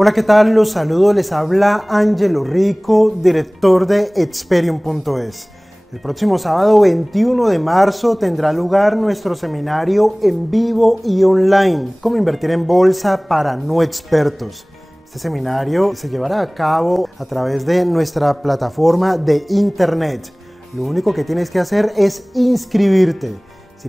Hola, ¿qué tal? Los saludo, les habla Angelo Rico, director de Experium.es. El próximo sábado 21 de marzo tendrá lugar nuestro seminario en vivo y online, cómo invertir en bolsa para no expertos. Este seminario se llevará a cabo a través de nuestra plataforma de internet. Lo único que tienes que hacer es inscribirte. Si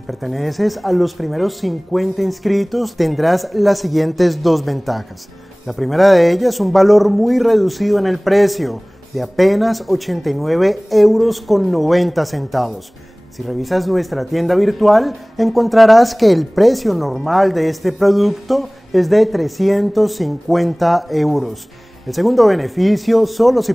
perteneces a los primeros 50 inscritos, tendrás las siguientes dos ventajas. La primera de ellas un valor muy reducido en el precio, de apenas 89 euros con 90 centavos. Si revisas nuestra tienda virtual, encontrarás que el precio normal de este producto es de 350 euros. El segundo beneficio, solo si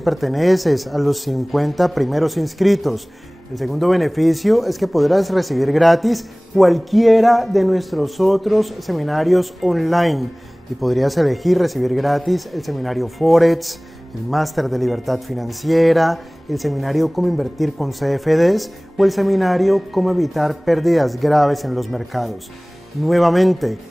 perteneces a los 50 primeros inscritos. El segundo beneficio es que podrás recibir gratis cualquiera de nuestros otros seminarios online y podrías elegir recibir gratis el seminario Forex, el máster de libertad financiera, el seminario Cómo invertir con CFDs o el seminario Cómo evitar pérdidas graves en los mercados. Nuevamente,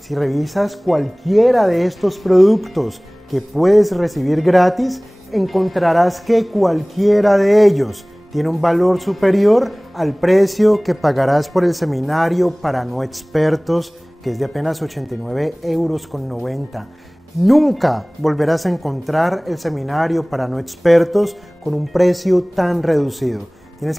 si revisas cualquiera de estos productos que puedes recibir gratis, encontrarás que cualquiera de ellos tiene un valor superior al precio que pagarás por el seminario para no expertos que es de apenas 89 euros con 90. Nunca volverás a encontrar el seminario para no expertos con un precio tan reducido. Tienes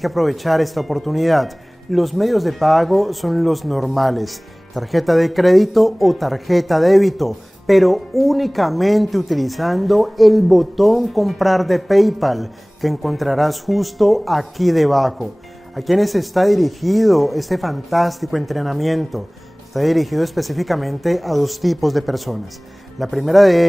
que aprovechar esta oportunidad. Los medios de pago son los normales, tarjeta de crédito o tarjeta débito, pero únicamente utilizando el botón comprar de PayPal que encontrarás justo aquí debajo. ¿A quienes está dirigido este fantástico entrenamiento? Está dirigido específicamente a dos tipos de personas. La primera de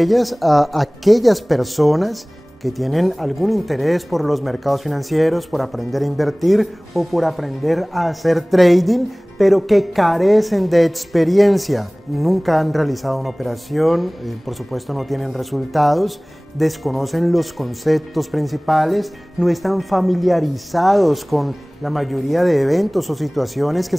ellas, a aquellas personas que tienen algún interés por los mercados financieros, por aprender a invertir o por aprender a hacer trading, pero que carecen de experiencia. Nunca han realizado una operación, eh, por supuesto no tienen resultados, desconocen los conceptos principales, no están familiarizados con la mayoría de eventos o situaciones que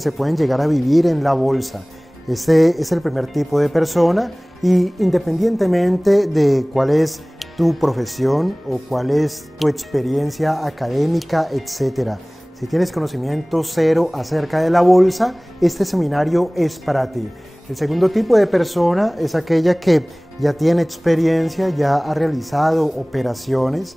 se pueden llegar a vivir en la bolsa. Ese es el primer tipo de persona y independientemente de cuál es tu profesión o cuál es tu experiencia académica, etcétera. Si tienes conocimiento cero acerca de la bolsa, este seminario es para ti. El segundo tipo de persona es aquella que ya tiene experiencia, ya ha realizado operaciones,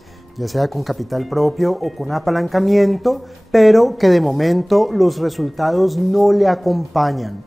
ya sea con capital propio o con apalancamiento, pero que de momento los resultados no le acompañan.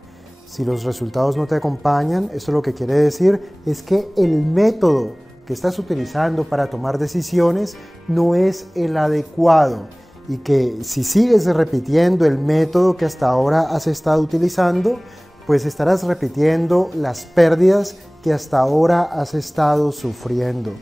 Si los resultados no te acompañan, eso lo que quiere decir es que el método que estás utilizando para tomar decisiones no es el adecuado y que si sigues repitiendo el método que hasta ahora has estado utilizando, pues estarás repitiendo las pérdidas que hasta ahora has estado sufriendo.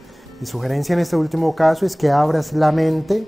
Mi sugerencia en este último caso es que abras la mente,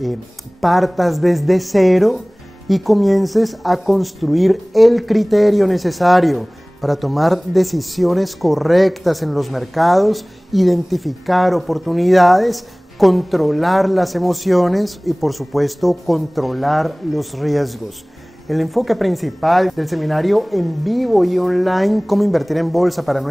eh, partas desde cero, y comiences a construir el criterio necesario para tomar decisiones correctas en los mercados, identificar oportunidades, controlar las emociones y por supuesto controlar los riesgos. El enfoque principal del seminario en vivo y online, cómo invertir en bolsa para no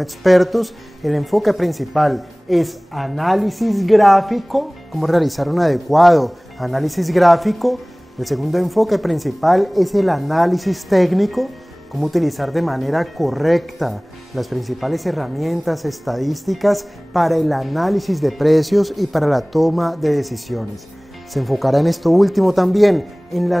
expertos, el enfoque principal es análisis gráfico, cómo realizar un adecuado análisis gráfico, el segundo enfoque principal es el análisis técnico, cómo utilizar de manera correcta las principales herramientas estadísticas para el análisis de precios y para la toma de decisiones. Se enfocará en esto último también, en la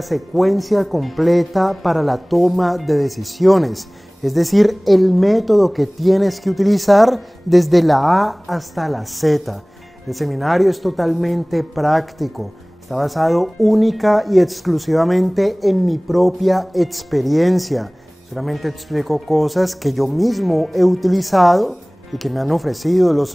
secuencia completa para la toma de decisiones, es decir, el método que tienes que utilizar desde la A hasta la Z. El seminario es totalmente práctico Está basado única y exclusivamente en mi propia experiencia. Solamente explico cosas que yo mismo he utilizado y que me han ofrecido los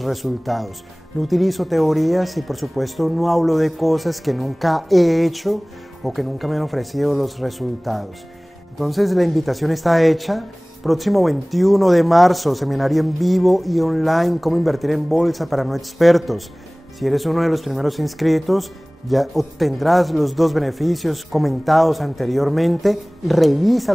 resultados. No utilizo teorías y por supuesto no hablo de cosas que nunca he hecho o que nunca me han ofrecido los resultados. Entonces la invitación está hecha. Próximo 21 de marzo, seminario en vivo y online, cómo invertir en bolsa para no expertos. Si eres uno de los primeros inscritos, ya obtendrás los dos beneficios comentados anteriormente. Revisa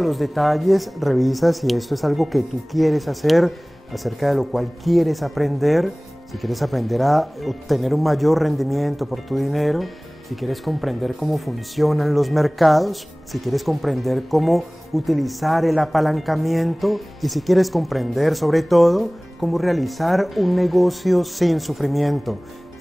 los detalles, revisa si esto es algo que tú quieres hacer, acerca de lo cual quieres aprender. si quieres aprender a obtener un mayor rendimiento por tu dinero, si quieres comprender cómo funcionan los mercados, si quieres comprender cómo utilizar el apalancamiento y si quieres comprender sobre todo cómo realizar un negocio sin sufrimiento.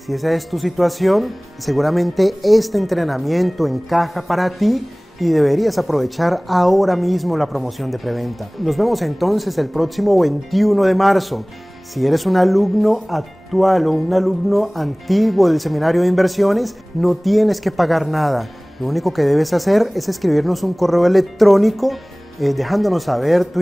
Si esa es tu situación, seguramente este entrenamiento encaja para ti y deberías aprovechar ahora mismo la promoción de preventa. Nos vemos entonces el próximo 21 de marzo. Si eres un alumno actual o un alumno antiguo del seminario de inversiones, no tienes que pagar nada. Lo único que debes hacer es escribirnos un correo electrónico eh, dejándonos saber tu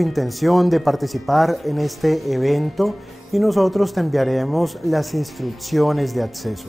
intención de participar en este evento y nosotros te enviaremos las instrucciones de acceso.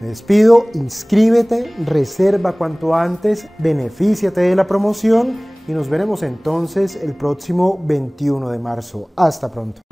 Me despido, inscríbete, reserva cuanto antes, benefíciate de la promoción y nos veremos entonces el próximo 21 de marzo. Hasta pronto.